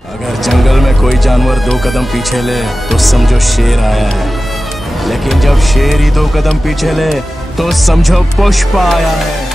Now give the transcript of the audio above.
अगर जंगल में कोई जानवर दो कदम पीछे ले तो समझो शेर आया है। लेकिन जब शेर ही दो कदम पीछे ले तो समझो पुष्प आया है।